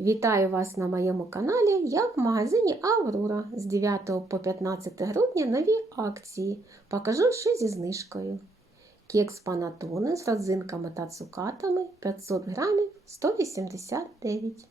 Вітаю вас на моєму каналі. Я в магазині Аврора з 9 по 15 грудня нові акції. Покажу, що зі знижкою. Кекс панатони з родзинками та цукатами 500 грамів 189.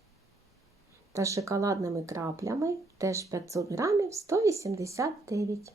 Та шоколадними краплями теж 500 грамів 189.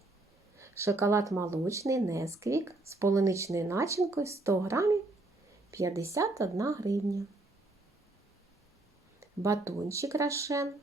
Шоколад молочний Несквік з полуничною начинкою 100 грамів 51 гривня. Батончик Рошен.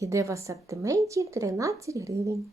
Іде в асортименті 13 гривень.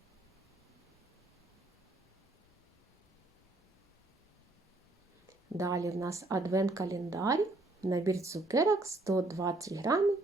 Далі в нас адвент-календар, набір цукерок 120 грамів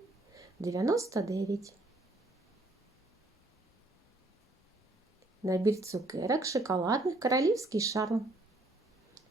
99. Набір цукерок шоколадних королівський шарм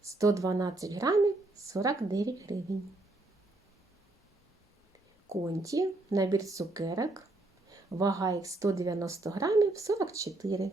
112 грамів 49 гривень. Конті, набір цукерок, вага їх 190 грамів 44.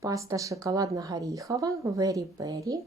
Паста шоколадна горіхова Вері Пері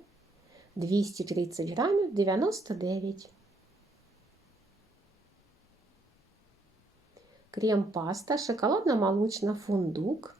230 грамів 99. Крем-паста шоколадно-молочна фундук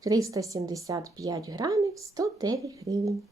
375 грамів 109 гривень.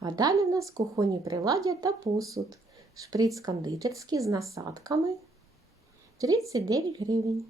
А далі в нас кухонні приладдя та посуд. Шприц кондитерський з насадками 39 гривень.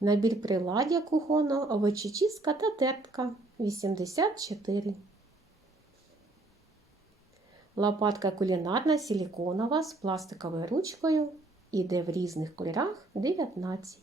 Набір приладдя кухонного, овочечистка та тертка 84. Лопатка кулінарна силіконова з пластиковою ручкою. Іде в різних кольорах 19.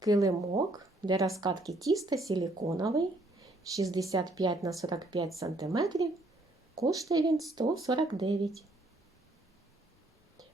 Килимок для розкатки тіста силіконовий 65 на 45 см. Коштує він 149.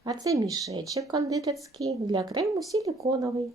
А це мішечок кондитерський для крему силіконовий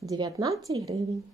19 гривень.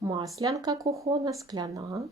Маслянка кухона скляна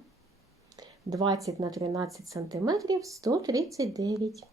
20 на 13 см 139.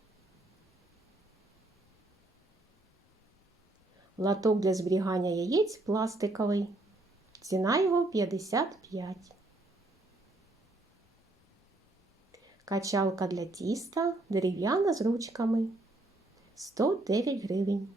Латок для зберігання яєць пластиковий. Ціна його 55. Качалка для тіста дерев'яна з ручками 109 гривень.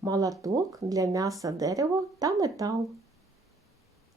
Молоток для м'яса дерево та метал.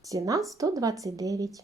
Ціна 129.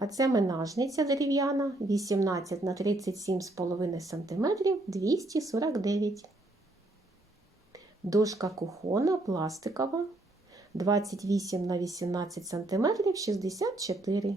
А це менажниця дерев'яна 18 на 37,5 см 249. Дошка кухона пластикова 28 на 18 см 64.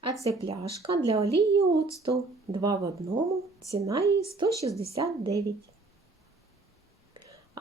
А це пляшка для олії оцту 2 в одному. Ціна її 169.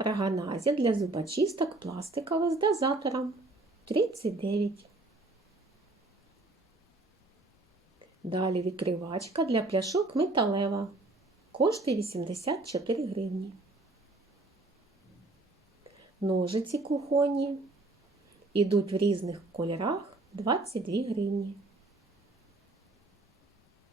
Органазія для зубочисток пластикова з дозатором 39. Далі відкривачка для пляшок металева. Коштує 84 гривні. Ножиці кухонні. Ідуть в різних кольорах 22 гривні.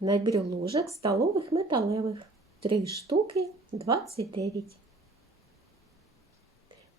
Набір ложок столових металевих 3 штуки 29.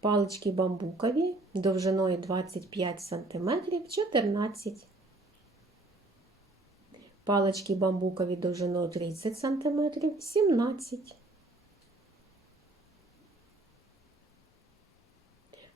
Палички бамбукові довжиною 25 см 14. Палички бамбукові довжиною 30 см 17.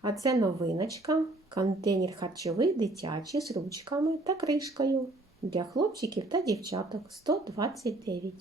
А це новиночка, контейнер харчовий дитячий з ручками та кришкою для хлопчиків та дівчаток 129.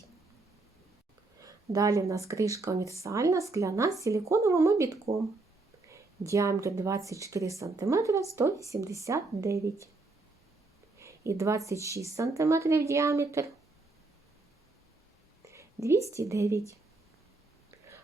Далі в нас кришка універсальна скляна з силиконовим обідком. Діаметр 24 см 189 і 26 см діаметр 209.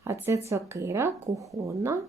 А це цукера кухонна.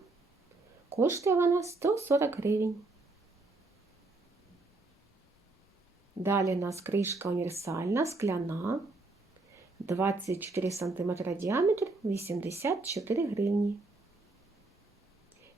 Коштує вона 140 гривень. Далі у нас кришка універсальна, скляна, 24 см діаметр, 84 гривні.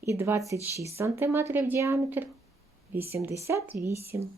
І 26 см діаметр, 88.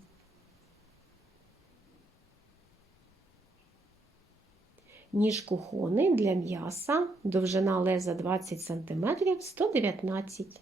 Ніж кухонний для м'яса, довжина леза 20 см 119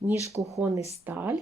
Ніж кухонний сталь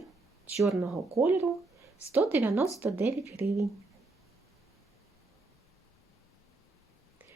чорного кольору 199 гривень.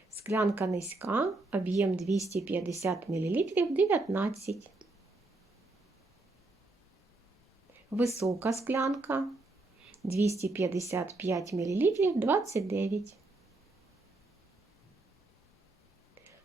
Склянка низька, об'єм 250 мл 19. Висока склянка 255 мл 29.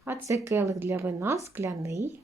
А це келих для вина скляний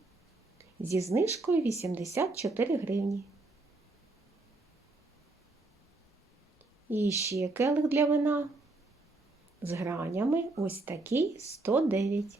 зі знижкою 84 гривні. І ще келих для вина з гранями ось такий 109.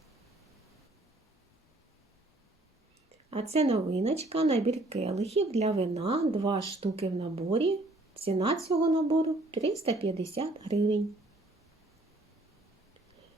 А це новиночка, набір келихів для вина, 2 штуки в наборі. Ціна цього набору 350 гривень.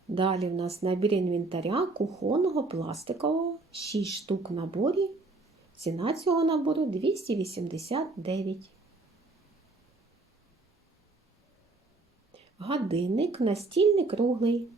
Далі в нас набір інвентаря кухонного пластикового 6 штук в наборі. Ціна цього набору 289. Годинник настільний круглий.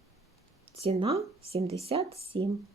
Ціна 77.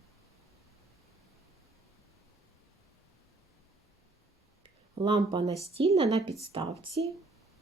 Лампа настільна на підставці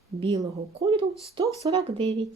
білого кольору 149.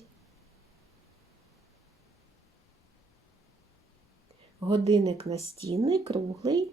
Годинник настінний круглий.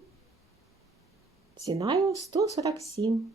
Ціна його 147.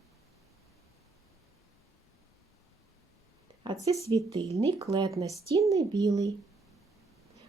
А це світильник лед настінний білий.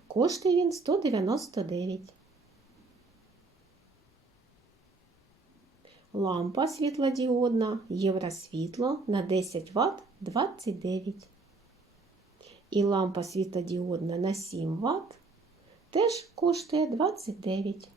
Коштує він 199. Лампа світлодіодна євросвітло на 10 Вт 29. І лампа світлодіодна на 7 Вт теж коштує 29.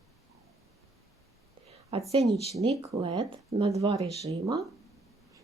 А це нічник LED на два режима.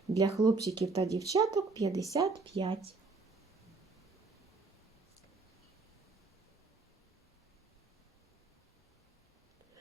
Для хлопчиків та дівчаток 55.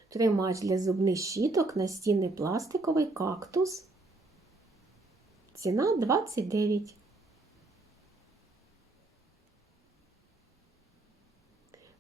Тримач для зубних щіток настінний пластиковий кактус. Ціна 29.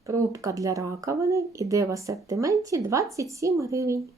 Пробка для раковини іде в асортименті 27 гривень.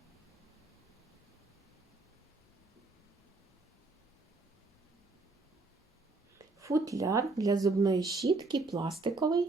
Футляр для зубної щітки пластиковий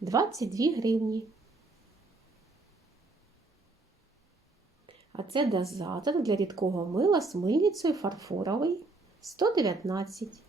22 гривні. А це дозатор для рідкого мила з мильницею фарфоровий 119.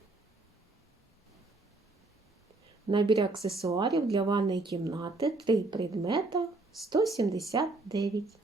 Набір аксесуарів для ванної кімнати 3 предмета 179.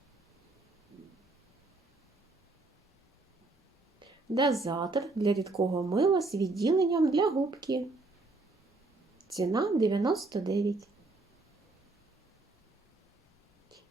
Дозатор для рідкого мила з відділенням для губки. Ціна 99.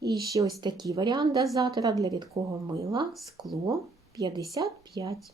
І ще ось такий варіант дозатора для рідкого мила скло 55.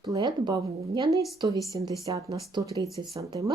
Плед бавовняний 180 на 130 см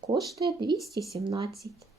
коштує 217. А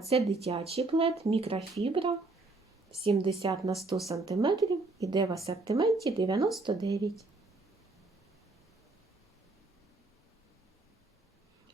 це дитячий плед мікрофібра 70 на 100 см іде в асортименті 99.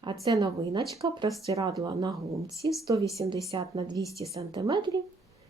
А це новиночка простирадла на гумці 180 на 200 см.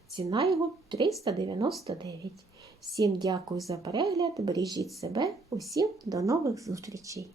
Ціна його 399. Всім дякую за перегляд. Бережіть себе, усім до нових зустрічей!